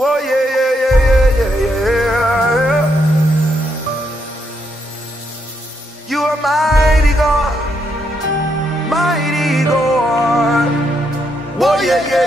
Whoa, yeah, yeah, yeah, yeah, yeah, yeah. You are mighty God, mighty God. Whoa, yeah, yeah,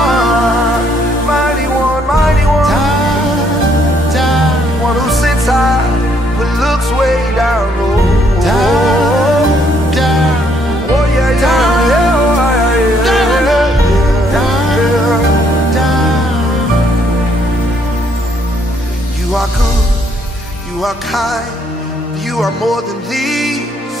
are kind, you are more than these.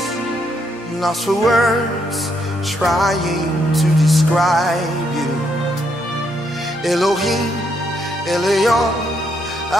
Lost for words, trying to describe you. Elohim, Elion,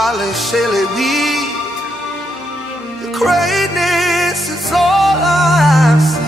Ale Shelewi. Your greatness is all I see.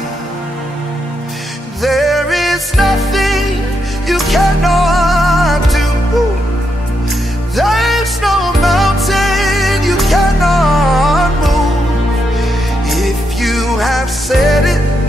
Said it,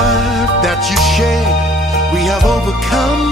blood that you shed, we have overcome.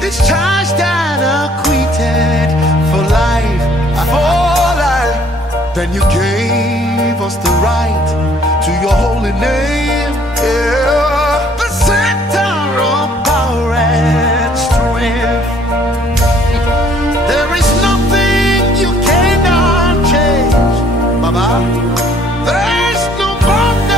This charge that acquitted for life. For life, Then you gave us the right to your holy name.